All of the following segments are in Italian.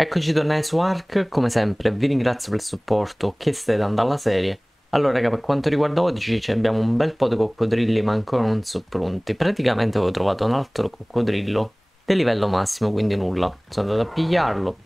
Eccoci tornati su Ark, come sempre vi ringrazio per il supporto che state dando alla serie. Allora raga, per quanto riguarda oggi abbiamo un bel po' di coccodrilli ma ancora non sono pronti. Praticamente avevo trovato un altro coccodrillo del livello massimo, quindi nulla. Sono andato a pigliarlo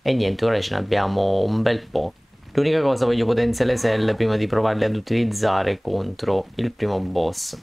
e niente, ora ce ne abbiamo un bel po'. L'unica cosa voglio potenziare le selle prima di provarle ad utilizzare contro il primo boss.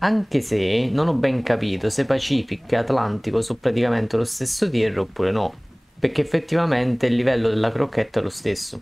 Anche se non ho ben capito se Pacific e Atlantico sono praticamente lo stesso tier oppure no. Perché effettivamente il livello della crocchetta è lo stesso.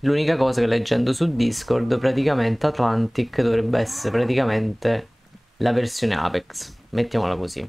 L'unica cosa che leggendo su Discord praticamente Atlantic dovrebbe essere praticamente la versione Apex. Mettiamola così.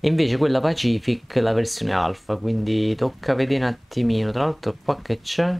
Invece quella Pacific la versione alfa, quindi tocca vedere un attimino. Tra l'altro qua che c'è?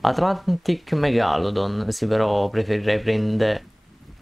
Atlantic Megalodon, sì però preferirei prendere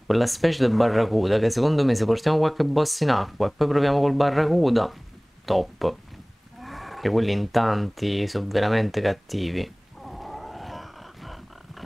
quella specie di barracuda che secondo me se portiamo qualche boss in acqua e poi proviamo col barracuda, top. Che quelli in tanti sono veramente cattivi.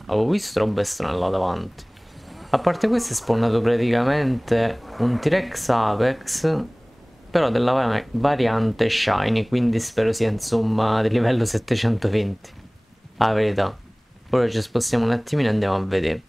Avevo visto robe strane là davanti. A parte questo è spawnato praticamente un T-Rex Apex però della variante Shiny, quindi spero sia insomma del livello 720. Ah, verità. Ora ci spostiamo un attimino e andiamo a vedere.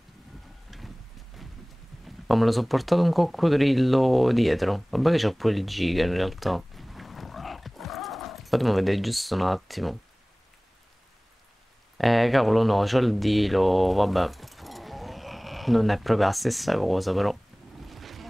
Ma me lo so portato un coccodrillo dietro. Vabbè che c'ho pure il giga in realtà. Fatemi vedere giusto un attimo. Eh, cavolo no, c'ho il dilo, vabbè. Non è proprio la stessa cosa, però.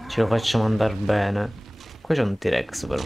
Ce lo facciamo andare bene. Qua c'è un T-Rex, però.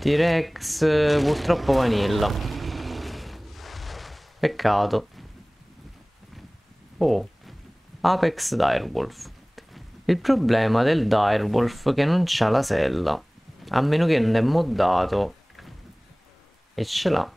T-Rex purtroppo vanilla. Peccato. Oh. Apex Direwolf. Il problema del Direwolf è che non c'ha la sella. A meno che non è moddato. E ce l'ha.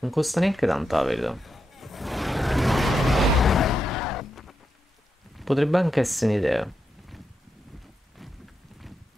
Non costa neanche tanta la verità. Potrebbe anche essere un'idea.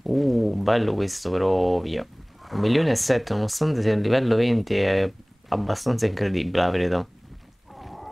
Uh, bello questo però via. Un milione e sette, nonostante sia a livello 20, è abbastanza incredibile la verità.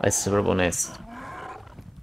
Essere proprio onesto.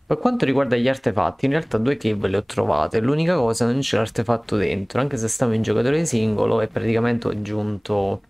Per quanto riguarda gli artefatti, in realtà due cave le ho trovate. L'unica cosa non c'è l'artefatto dentro, anche se stavo in giocatore singolo e praticamente ho aggiunto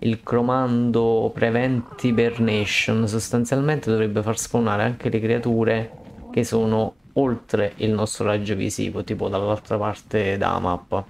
il comando Prevent Hibernation. Sostanzialmente dovrebbe far spawnare anche le creature che sono oltre il nostro raggio visivo, tipo dall'altra parte della mappa.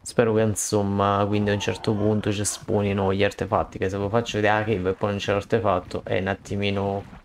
Spero che insomma, quindi a un certo punto ci spawnino gli artefatti, che se lo faccio vedere la cave e poi non c'è l'artefatto è un attimino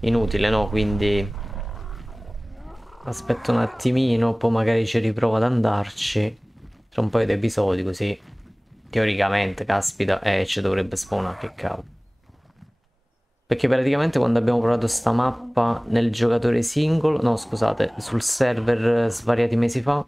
inutile, no? Quindi aspetto un attimino, poi magari ci riprovo ad andarci tra un paio di episodi così teoricamente, caspita, eh, ci dovrebbe spawnare, che cavolo. Perché praticamente quando abbiamo provato sta mappa nel giocatore singolo, no scusate, sul server svariati mesi fa,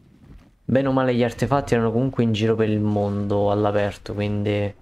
bene o male gli artefatti erano comunque in giro per il mondo all'aperto, quindi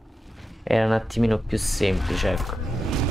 era un attimino più semplice, ecco.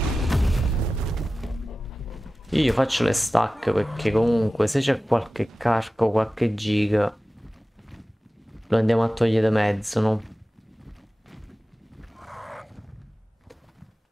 Io faccio le stack perché comunque se c'è qualche carco, qualche giga lo andiamo a togliere da mezzo, no?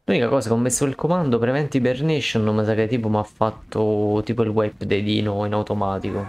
L'unica cosa che ho messo il comando Prevent Hibernation mi sa che tipo mi ha fatto tipo il wipe dei dino in automatico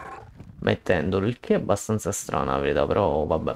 mettendolo, il che è abbastanza strano la verità, però vabbè.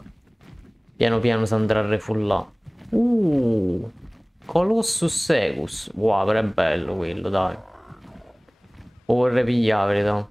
Piano piano si andrà a refullare. Uh, Colossus Secus. Wow, però è bello quello, dai. O vorrei pigliare, verità.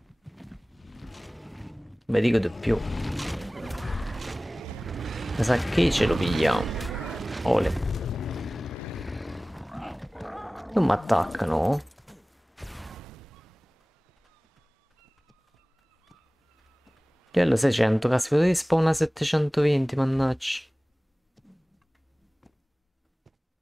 Beh, dico di più. Ma sa che ce lo pigliamo? Ole. Non mi attaccano? Livello 600, caspita, di spawn a 720, mannaggia.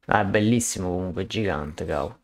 Ah, è bellissimo comunque, gigante, cavolo.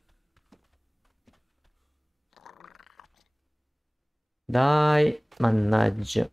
Dai, mannaggia.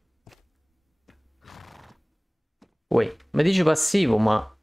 Ui, mi dice passivo, ma...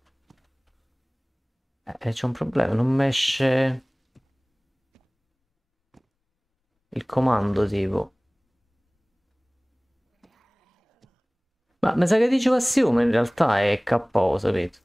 Eh, c'è un problema, non mi esce... Il comando, tipo. Ma mi sa che dice passivo, ma in realtà è KO, sapete?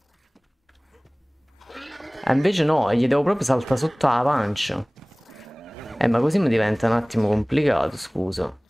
E invece no, gli devo proprio saltare sotto la pancia. Eh, ma così mi diventa un attimo complicato, scusa.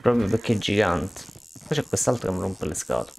Proprio perché è gigante. Poi c'è quest'altro che mi rompe le scatole.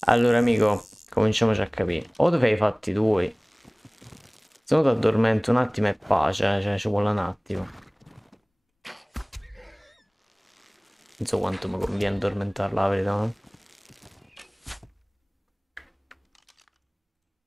Allora, amico, cominciamoci a capire. O dove hai fatti tuoi? Se no ti addormento un attimo e pace, eh, cioè ci vuole un attimo. Non so quanto mi conviene addormentarla, la verità, no?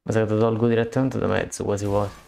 Ma se lo tolgo direttamente da mezzo, quasi quasi.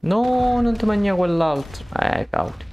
No, non ti mangia quell'altro. Eh, cavoli.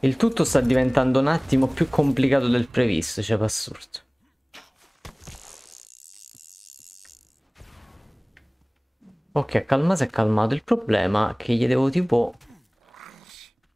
Il tutto sta diventando un attimo più complicato del previsto, cioè assurdo. Ok, calma si è calmato. Il problema è che gli devo tipo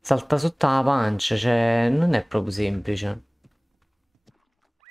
Salta sotto la pancia, cioè non è proprio semplice.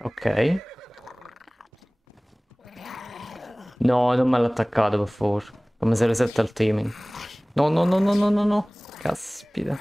Ok. No, non me l'ha attaccato per favore. Come se resetta il timing. No, no, no, no, no, no, no. Caspita.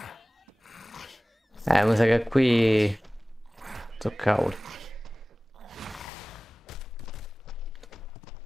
Eh, mi sa che qui... So cavolo.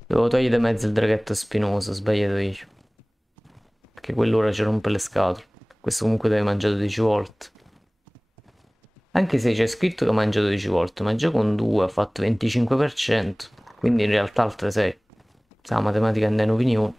Devo togliere da mezzo il draghetto spinoso, sbagliato io. Perché quell'ora ci rompe le scatole. Questo comunque deve mangiare 12 volte. Anche se c'è scritto che mangia 12 volte, ma già con 2 ha fatto 25%. Quindi in realtà altre 6. Se la matematica non è un'opinione.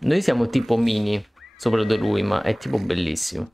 Noi siamo tipo mini sopra di lui, ma è tipo bellissimo.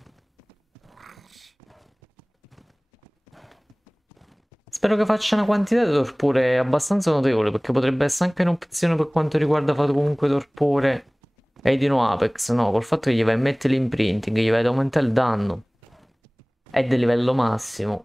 Spero che faccia una quantità di torpore abbastanza notevole, perché potrebbe essere anche un'opzione per quanto riguarda fatto comunque torpore e di no Apex, no, col fatto che gli vai a mettere l'imprinting, gli vai ad aumentare il danno, è del livello massimo,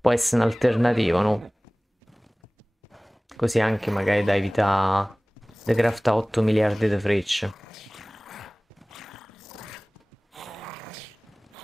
può essere un'alternativa, no? Così anche magari dai vita di craft 8 miliardi di frecce.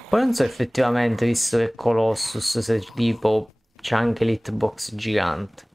Poi non so effettivamente, visto che Colossus, se tipo c'è anche l'hitbox gigante.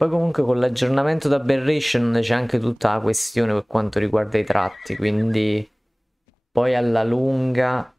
Poi comunque con l'aggiornamento da Aberration c'è anche tutta la questione per quanto riguarda i tratti, quindi poi alla lunga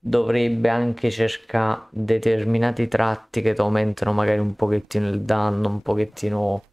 dovrebbe anche cercare determinati tratti che ti aumentano magari un pochettino il danno, un pochettino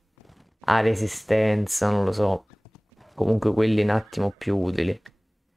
la resistenza, non lo so. Comunque quelli un attimo più utili.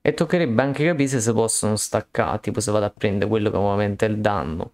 E toccherebbe anche capire se si possono staccare, tipo se vado a prendere quello che aumenta il danno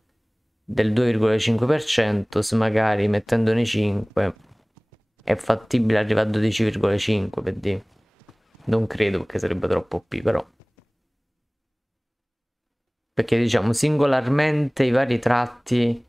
del 2,5%, se magari mettendone 5 è fattibile arrivare a 12,5 per dire. Non credo perché sarebbe troppo P però. Perché diciamo singolarmente i vari tratti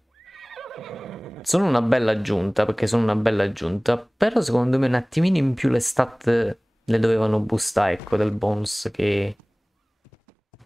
sono una bella aggiunta, perché sono una bella aggiunta, però secondo me un attimino in più le stat le dovevano boostare, ecco, del bonus che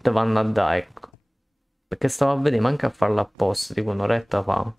te vanno a dare, ecco. Perché stavo a vedere, manca a farlo apposta, tipo un'oretta fa.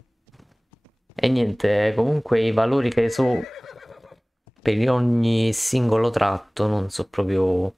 E niente, comunque i valori che so per ogni singolo tratto non sono proprio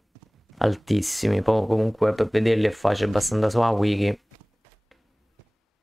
altissimi. Poi comunque per vederli è facile, basta andare su a wiki.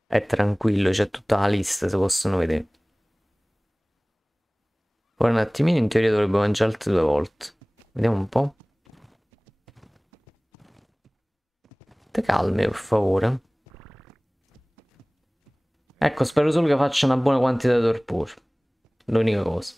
È tranquillo, c'è tutta la lista, se possono vedere. Ora un attimino in teoria dovrebbe mangiare altre due volte. Vediamo un po'. Te calme, per favore. Ecco, spero solo che faccia una buona quantità di torpore. L'unica cosa.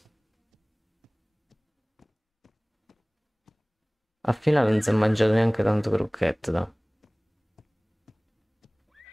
A finale non si è mangiato neanche tanto crocchette, da.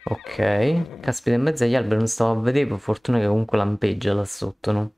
Ok. Caspita, in mezzo agli alberi non stavo a vedere, per fortuna che comunque lampeggia là sotto, no?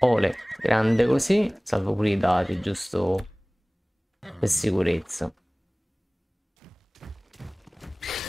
Ole, grande così, salvo pure i dati, giusto per sicurezza.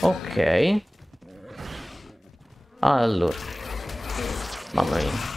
Ok. Allora. Mamma mia.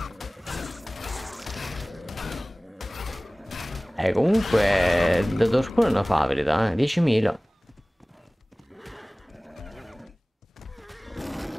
Eh, comunque, da Torpone una fa, verità, eh? 10.000.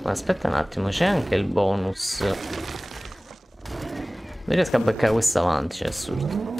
Ma aspetta un attimo, c'è anche il bonus. Non riesco a beccare questo avanti, cioè assurdo.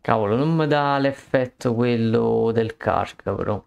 Cavolo, non mi dà l'effetto quello del carca, però.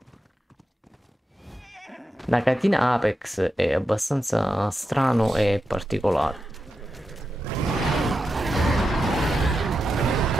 La catena Apex è abbastanza strano e particolare.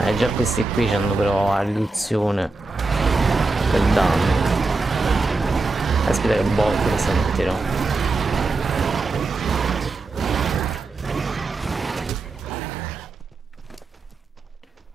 Eh, già questi qui hanno però la del danno. Caspita che botto mi sentirò.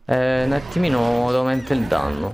Eh, un attimino aumenta il danno.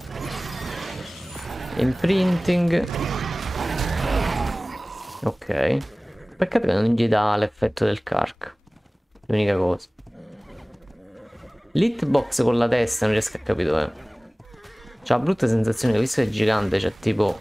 Imprinting. Ok. Peccato che non gli dà l'effetto del carc. L'unica cosa. L'hitbox con la testa non riesco a capire dov'è. C'ha la brutta sensazione che visto che è gigante c'è tipo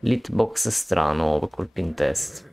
l'hitbox strano per colpi in testa.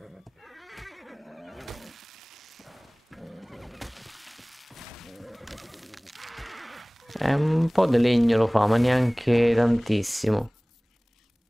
È un po' di legno lo fa, ma neanche tantissimo.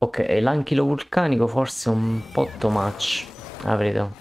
Ok, l'anchilo vulcanico forse è un po' too much, la verità.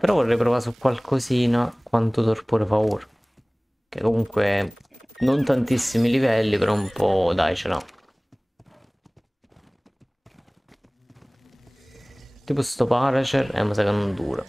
Però vorrei provare su qualcosina quanto torpore fa ora. Che comunque non tantissimi livelli, però un po' dai ce l'ha. Tipo sto Paracer, eh ma sa che non dura.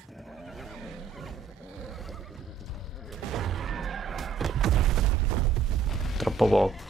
Troppo poco.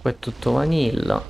Qua è tutto vanilla.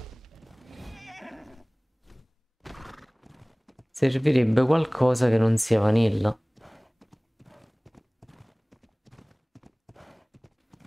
Servirebbe qualcosa che non sia vanilla.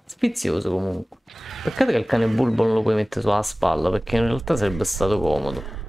Spizioso comunque. Peccato che il cane bulbo non lo puoi mettere sulla spalla perché in realtà sarebbe stato comodo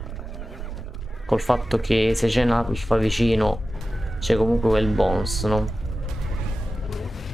col fatto che se c'è una alfa vicino c'è comunque quel bonus no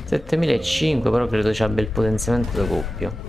7005 però credo ci abbia il potenziamento doppio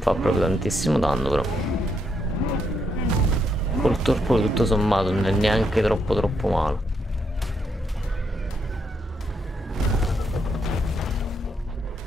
fa proprio tantissimo danno però col torpore tutto sommato non è neanche troppo troppo male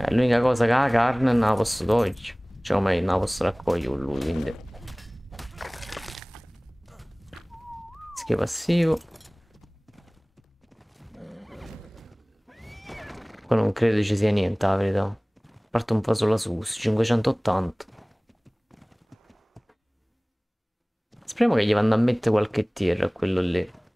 Eh, l'unica cosa che la carne non la posso togliere. Cioè, o meglio, non la posso raccogliere con lui, quindi... Schio passivo. Qua non credo ci sia niente, la verità. Parto un po' sulla sus, 580. Speriamo che gli vanno a mettere qualche tir a quello lì.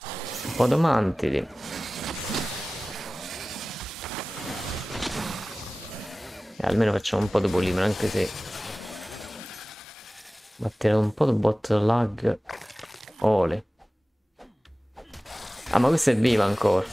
Un po' di E almeno facciamo un po' di polimero anche se battere un po' di bot lag ole ah ma questo è viva ancora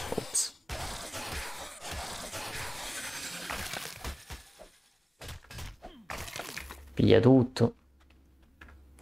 piglia tutto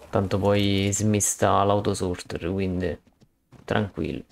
tanto poi smista l'autosorter quindi tranquillo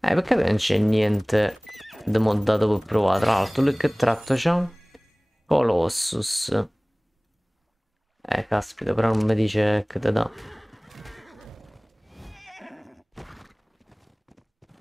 eh peccato non c'è niente demodato per provare. Tra l'altro, che tratto c'ha? Colossus. Eh, caspita, però non mi dice che te dà.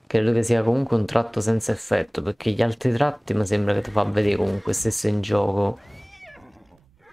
Credo che sia comunque un tratto senza effetto, perché gli altri tratti mi sembra che ti fa vedere comunque stesso in gioco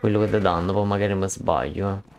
quello che ti danno, poi magari mi sbaglio, eh.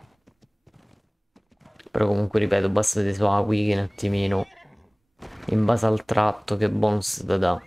Però comunque, ripeto, basta vedere sulla wiki un attimino in base al tratto che bonus ti dà.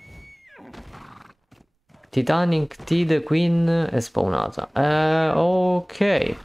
Titanic Tide Queen è spawnata. Eh, ok.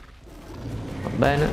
Va bene.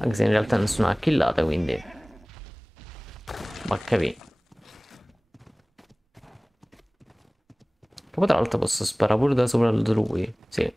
Anche se in realtà nessuna ha killata, quindi... Ma capì. Poi tra l'altro posso sparare pure da sopra lui. Sì.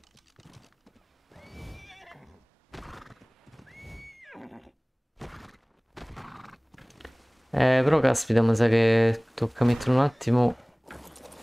Eh, però caspita, mi sa che tocca mettere un attimo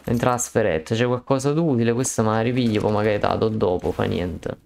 Entra la sferetta, c'è qualcosa d'utile, questa me la ripiglio, poi magari la do dopo, fa niente.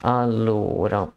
Allora.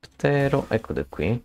Ptero, eccolo qui.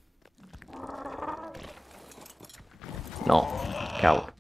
No, cavolo.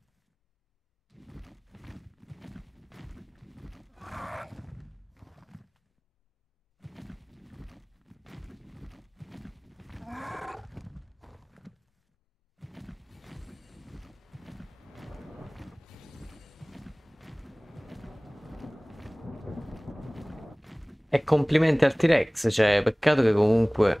E complimenti al T-Rex, cioè, peccato che comunque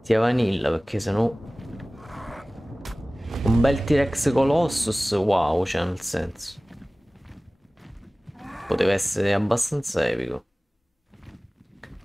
sia vanilla, perché sennò Un bel T-Rex Colossus, wow, cioè nel senso. Poteva essere abbastanza epico.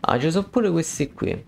Ah, ci sono pure questi qui.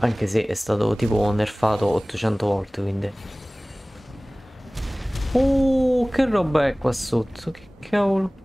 Anche se è stato tipo nerfato 800 volte, quindi... Oh, che roba è qua sotto? Che cavolo?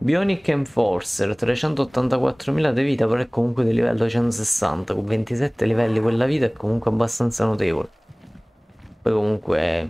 Bionic Enforcer, 384.000 di vita, però è comunque di livello 160, con 27 livelli quella vita è comunque abbastanza notevole. Poi comunque è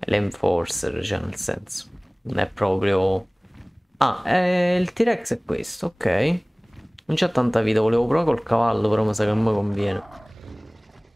l'Enforcer, cioè nel senso, non è proprio... Ah, è... il T-Rex è questo, ok. Non c'ha tanta vita, volevo provare col cavallo, però mi sa che non mi conviene.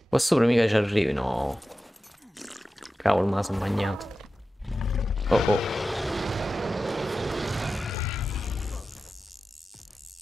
Qua sopra mica ci arrivi, no. Cavolo, me la sono magnato. Oh oh.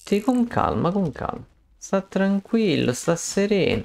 Sì, con calma, con calma. Sta tranquillo, sta sereno.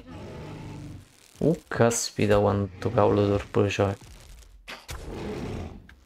Uh, caspita quanto cavolo torpore c'hai.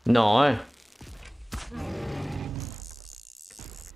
No, eh.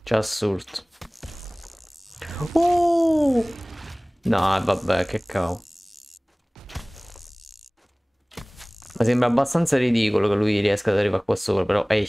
C'è assurdo. Uh! No, vabbè, che cavolo. Ma sembra abbastanza ridicolo che lui riesca ad arrivare qua sopra, però, ehi.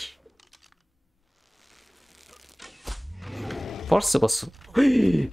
Forse posso...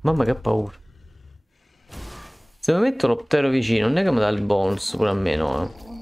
Mamma che paura. Se mi metto l'optero vicino, non è che mi dà il bonus pure a me, no? Eh.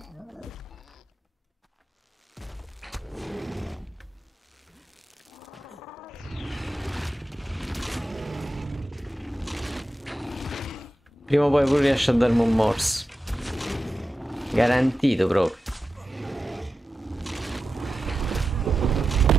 Prima o poi pure riesce a darmi un morso. Garantito proprio.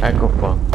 Ecco qua.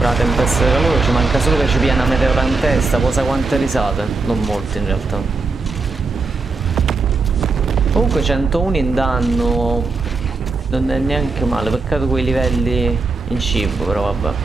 La tempesta di calore ci manca solo che ci viene una meteora in testa, cosa quante risate? Non molte in realtà. Comunque 101 in danno non è neanche male, peccato quei livelli in cibo però vabbè.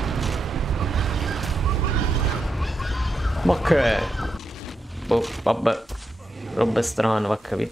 Ma che? Boh, vabbè. Roba strana, va a capire.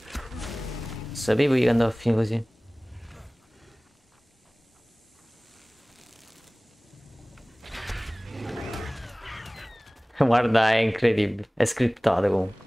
Sapevo che andava a finire così. Guarda, è incredibile. È scriptato comunque.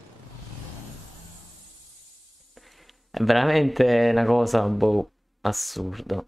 È veramente una cosa, boh, assurda.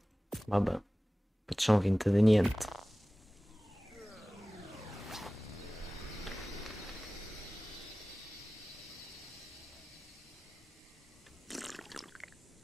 Vabbè, facciamo finta di niente.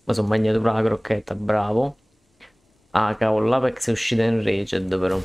Ma sono mangiato pure la crocchetta, bravo. Ah, cavolo, l'Apex è uscita in Raged però.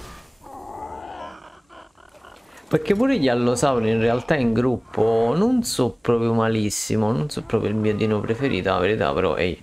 Perché pure gli allosauri in realtà in gruppo non so proprio malissimo, non so proprio il mio dino preferito, la verità, però ehi,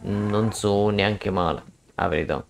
non so neanche male, la verità.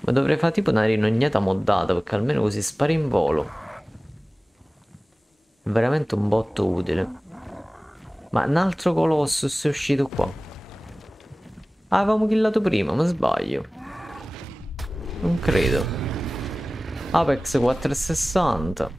Ma dovrei fare tipo una rinognata moddata, perché almeno così spari in volo. È veramente un botto utile. Ma un altro Colossus è uscito qua. Ah, avevamo killato prima, ma sbaglio. Non credo. Apex 460.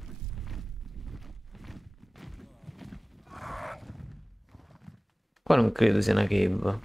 Qua non credo sia una cave.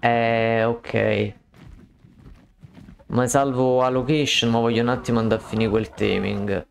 Eh, ok. Ma salvo a location, ma voglio un attimo andare a finire quel taming.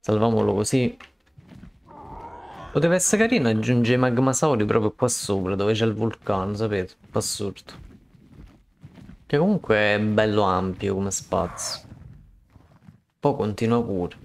Salvamolo così. Poteva essere carino aggiungere magmasauri proprio qua sopra, dove c'è il vulcano, sapete? Assurdo. Che comunque è bello ampio come spazio. Poi continua pure.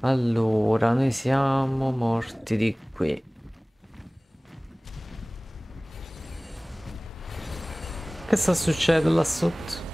Allora, noi siamo morti di qui. Che sta succedendo là sotto?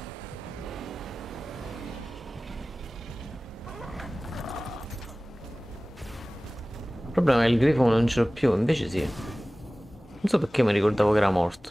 Il problema è che il grifo non ce l'ho più, invece sì. Non so perché mi ricordavo che era morto.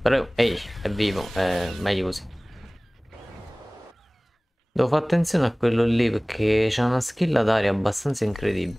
Però, ehi, è vivo, è meglio così. Devo fare attenzione a quello lì perché c'è una skill d'aria abbastanza incredibile.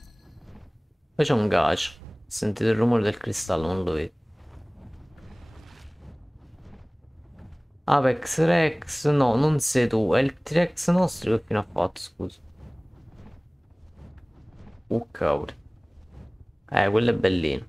Poi c'è un gacio. Sentite il rumore del cristallo, non lo vedo. Apex Rex, no, non sei tu, è il T-Rex nostro che fine ha fatto, scusa. Cavolo. Eh, quello è bellino.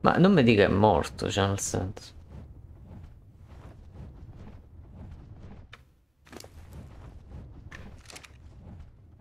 Ma non mi dica è morto, cioè nel senso.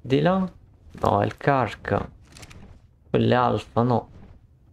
Di là? No, è il Carca. Quelle alfa, no.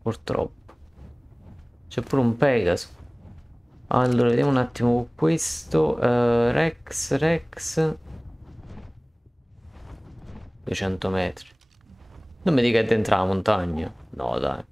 Purtroppo. C'è pure un Pegaso. Allora, vediamo un attimo questo. Uh, Rex, Rex. 200 metri. Non mi dica è dentro la montagna. No, dai.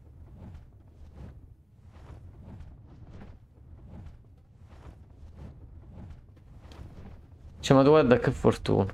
Cioè, ma guarda che fortuna.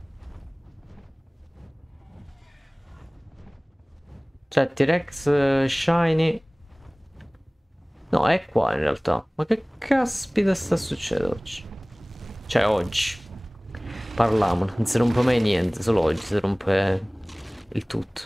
Cioè, T-Rex uh, Shiny. No, è qua in realtà. Ma che caspita sta succedendo oggi? Cioè, oggi. Parliamo, non si rompe mai niente, solo oggi si rompe il tutto.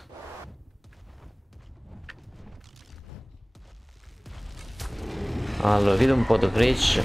Allora, vedo un po' di frecce.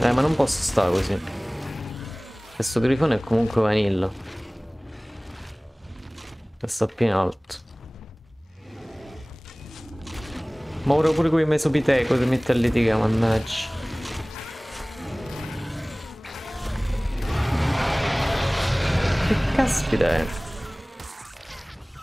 Eh, ma non posso stare così. Questo grifone è comunque vanilla. Più in alto. Ma ora pure qui mesopiteco si mette a litigare, mannaggia. È?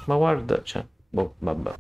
Ma guarda, cioè, boh, vabbè.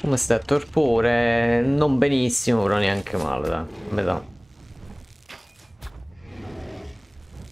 Come sta torpore? Non benissimo, però neanche male, dai. Metà.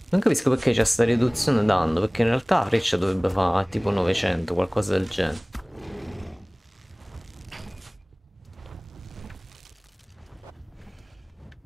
Non capisco perché c'è sta riduzione danno, perché in realtà la freccia dovrebbe fare tipo 900, qualcosa del genere.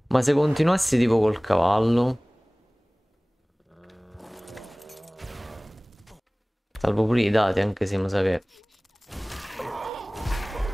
Ma se continuassi tipo col cavallo... Salvo pure i dati, anche se mi sa che...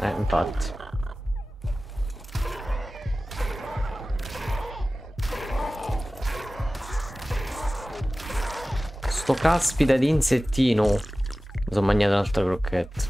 Eh, infatti. Sto caspita di insettino. Mi sono mangiato un'altra crocchetta.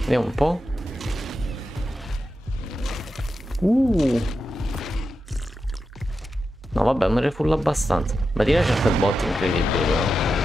Vediamo un po'. Uh. No vabbè, me ne fulla abbastanza. Ma direi c'è quel bot incredibile però.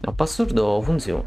No, passurdo funziona.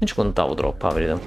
Non ci contavo troppo, la.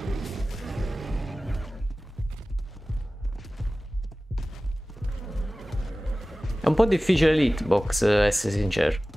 È un po' difficile l'hitbox, essere sincero.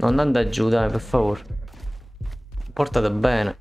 Non andate giù, dai, per favore. Portate bene.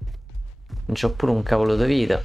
Non c'ho pure un cavolo di vita.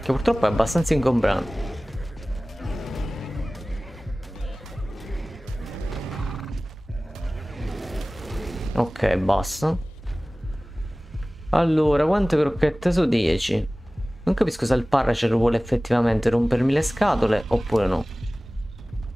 Che purtroppo è abbastanza ingombrante. Ok, basta. Allora, quante crocchette su 10? Non capisco se il paracer vuole effettivamente rompermi le scatole oppure no.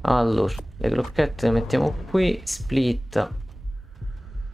Allora, le crocchette le mettiamo qui, split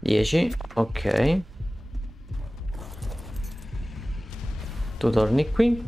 10, ok. Tu torni qui.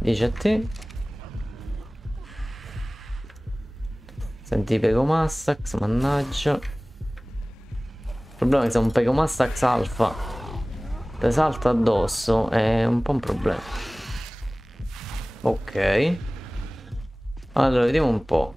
10 a te. Senti Pegomastax, mannaggia. Il problema è che se un Pegomastax alfa ti salta addosso è un po' un problema. Ok. Allora, vediamo un po'.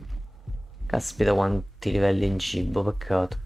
Caspita quanti livelli in cibo, peccato.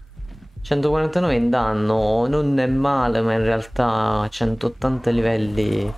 149 in danno, non è male, ma in realtà 180 livelli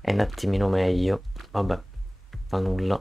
è un attimino meglio. Vabbè, fa nulla.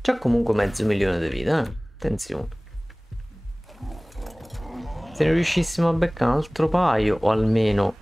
C'ha comunque mezzo milione di vita, eh? Attenzione. Se ne riuscissimo a beccare un altro paio, o almeno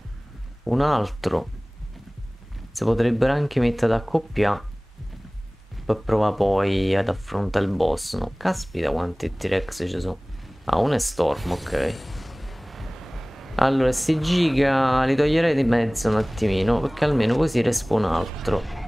un altro, si potrebbero anche mettere ad accoppiare per provare poi ad affrontare il boss, no? Caspita quanti T-Rex ci sono. Ah, uno è Storm, ok. Allora, sti giga li toglierei di mezzo un attimino, perché almeno così respa un altro.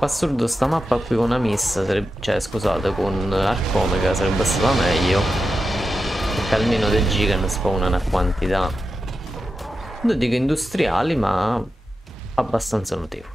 assurdo sta mappa qui con Amis Cioè scusate con Arcomega sarebbe stata meglio Perché almeno dei Gigan spawna una quantità non dico industriali, ma abbastanza notevoli.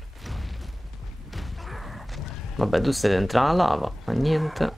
Vabbè, tu stai dentro la lava, ma niente.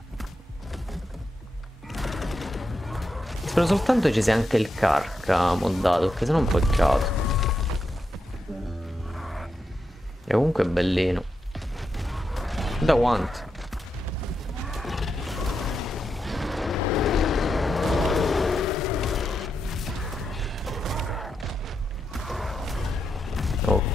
Spero soltanto ci sia anche il carca moddato, che se no un peccato. E comunque è bellino. Da quanto?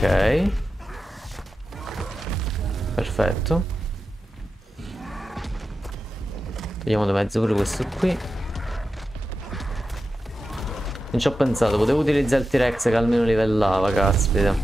Ok. Perfetto. Togliamo da mezzo pure questo qui. Non ci ho pensato, potevo utilizzare il T-Rex che almeno livellava, caspita.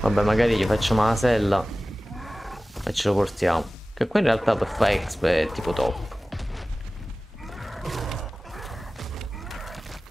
Vabbè, magari gli facciamo la sella e ce lo portiamo. Che qua in realtà per fare exp è tipo top.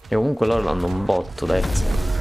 E comunque loro hanno un botto da exp.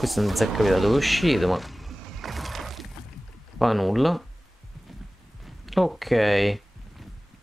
Questo non si è capito dove è uscito, ma... Fa nulla. Ok. E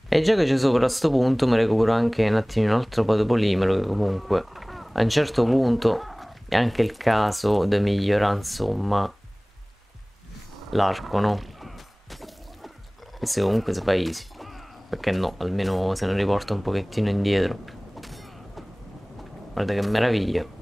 già che c'è sopra a sto punto mi recupero anche un attimino un altro po' di polimero che comunque a un certo punto è anche il caso di migliorare insomma l'arco, no? Questo comunque si fa easy. Perché no, almeno se non riporto un pochettino indietro. Guarda che meraviglia.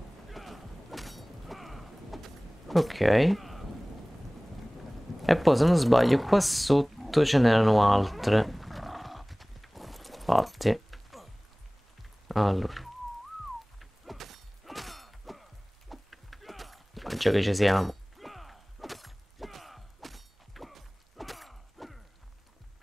Ok. E poi se non sbaglio qua sotto ce n'erano altre. Infatti. Allora. Già che ci siamo.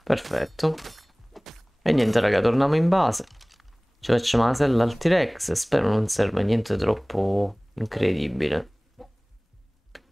Perfetto. E niente raga, torniamo in base. Ci facciamo la sella al T-Rex. Spero non serva niente troppo incredibile.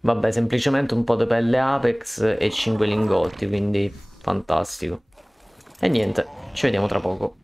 Vabbè, semplicemente un po' di pelle Apex e 5 lingotti, quindi fantastico. E niente, ci vediamo tra poco.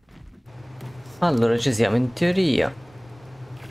Allora, ci siamo in teoria.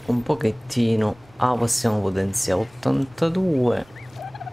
Un pochettino. Ah, possiamo potenziare 82.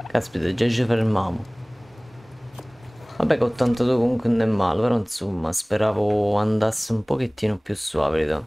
Caspita, già ci fermiamo. Vabbè che 82 comunque non è male, però insomma speravo andasse un pochettino più su la.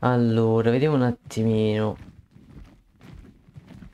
Allora, vediamo un attimino.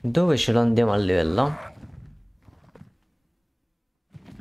Dove ce lo andiamo a livellare?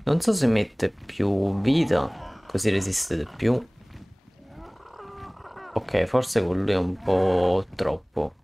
Non so se mette più vita, così resiste di più. Ok, forse con lui è un po' troppo.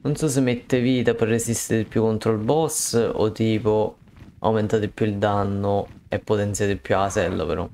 Non so se mette vita per resistere più contro il boss o tipo aumentate più il danno e potenziate più la sella però.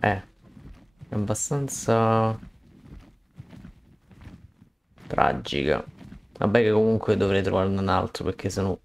Eh, è abbastanza tragica. Vabbè che comunque dovrei trovarne un altro perché sennò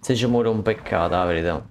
se ci muore un peccato la verità.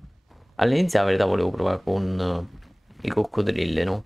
All'inizio la verità volevo provare con uh, i coccodrilli, no?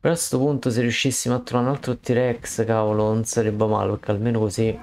Però a questo punto se riuscissimo a trovare un altro T-Rex, cavolo, non sarebbe male perché almeno così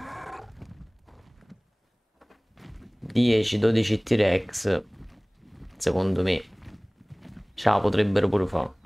10-12 T-Rex secondo me ce la potrebbero pure fare.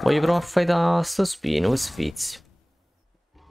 Voglio provare a fare da sto spino, sfizio.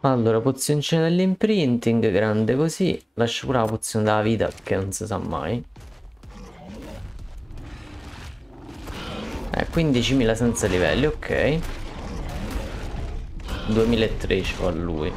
Allora, pozioncina dell'imprinting, grande così. Lascio pure la pozione della vita, che non si sa mai. Eh, 15.000 senza livelli, ok. 2013 fa lui.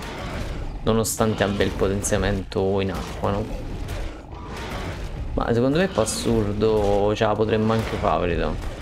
Nonostante abbia il potenziamento in acqua, no? Ma secondo me è assurdo, ce la potremmo anche fare, verità.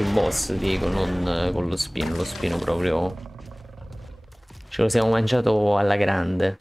Col boss dico, non con lo spino, lo spino proprio... Ce lo siamo mangiato alla grande.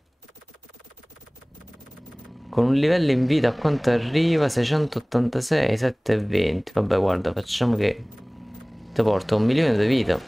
Con un livello in vita a quanto arriva? 686, 720. Vabbè guarda, facciamo che ti porta un milione di vita.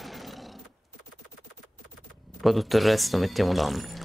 Poi tutto il resto mettiamo danno.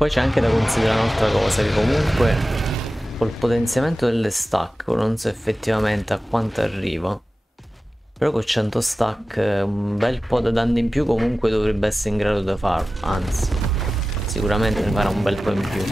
Poi c'è anche da considerare un'altra cosa, che comunque col potenziamento delle stack, non so effettivamente a quanto arriva. Però con 100 stack un bel po' di danni in più comunque dovrebbe essere in grado di farlo, anzi, sicuramente ne farà un bel po' in più.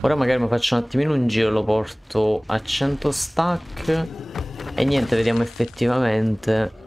Ora magari mi faccio un attimino un giro, lo porto a 100 stack E niente, vediamo effettivamente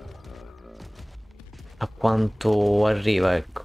a quanto arriva, ecco.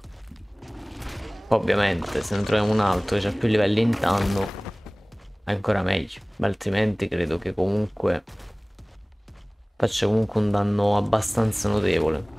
Ovviamente, se ne troviamo un altro che ha più livelli in danno, ancora meglio. Ma altrimenti credo che comunque faccia comunque un danno abbastanza notevole.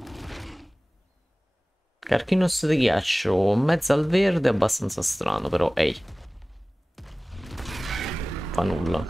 Carchinos di ghiaccio, mezzo al verde, abbastanza strano, però, ehi. Fa nulla.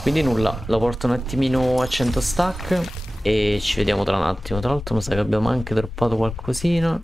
Quindi nulla, lo porto un attimino a 100 stack e ci vediamo tra un attimo. Tra l'altro mi sa che abbiamo anche droppato qualcosina.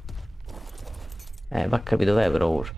Eh, va capito dov'è però ora.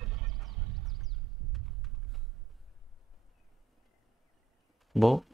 Boh.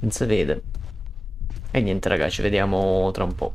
Non si vede. E niente raga, ci vediamo tra un po'.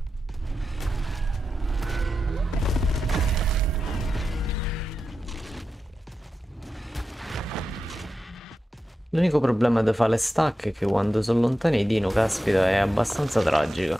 L'unico problema di fare le stack è che quando sono lontani i dino, caspita, è abbastanza tragica.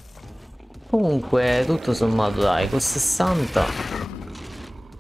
Comunque, tutto sommato, dai, con 60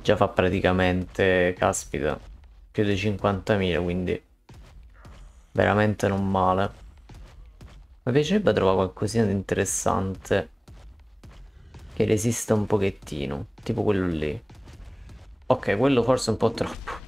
già fa praticamente, caspita, più di 50.000, quindi veramente non male. Mi piacerebbe trovare qualcosina di interessante che resista un pochettino, tipo quello lì. Ok, quello forse è un po' troppo.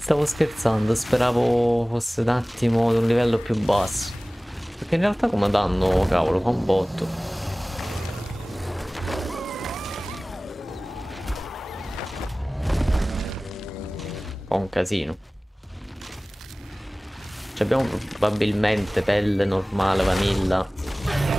Stavo scherzando, speravo fosse un attimo ad un livello più basso. Perché in realtà come danno, cavolo, fa un botto. Fa un casino. Cioè abbiamo probabilmente pelle normale, vanilla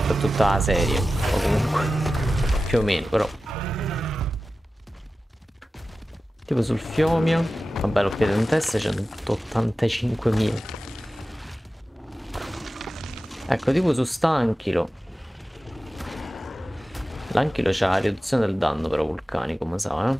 per tutta la serie. O comunque più o meno, però. Tipo sul fiomio. Vabbè, l'ho piede in testa 185.000. Ecco, tipo su stanchilo. L'anchilo c'ha la riduzione del danno però vulcanico, come sa, eh?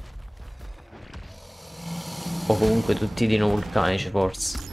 O comunque tutti i dino vulcanici forse.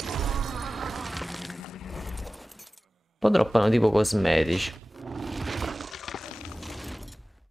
po' droppano tipo cosmetici.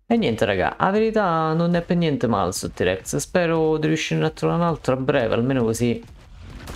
E niente raga, la verità non è per niente male su T-Rex, spero di riuscire a trovare un altro a breve, almeno così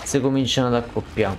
si cominciano ad accoppiare.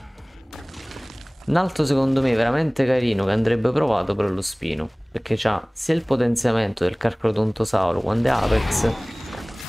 Un altro secondo me veramente carino che andrebbe provato però lo spino, perché ha sia il potenziamento del Carcrodontosauro quando è Apex,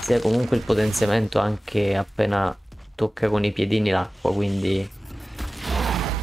sia comunque il potenziamento anche appena tocca con i piedini l'acqua, quindi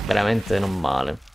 veramente non male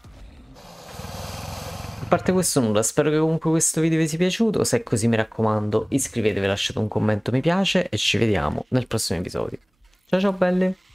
parte questo nulla, spero che comunque questo video vi sia piaciuto, se è così mi raccomando iscrivetevi, lasciate un commento mi piace e ci vediamo nel prossimo episodio. Ciao ciao belli!